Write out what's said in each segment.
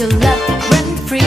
To love rent free.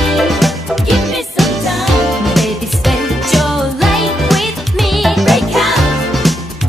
Give me some time, baby. Spend your life with me. Break out,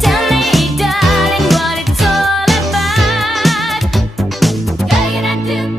tell me, darling, what it's all about.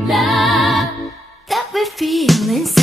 Love that we feel inside.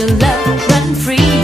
your love run free.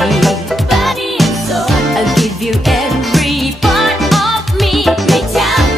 Body and soul. I'll give you every part of me. Reach out.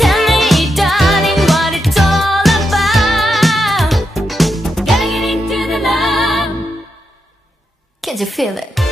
Tell me, darling, what it's all about. Into the love. Can you feel it?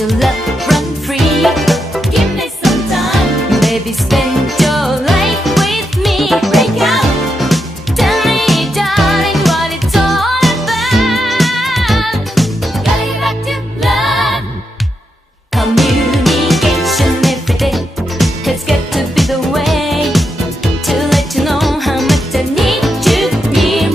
To let love run free. Give me some time, baby, spend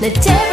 Now tell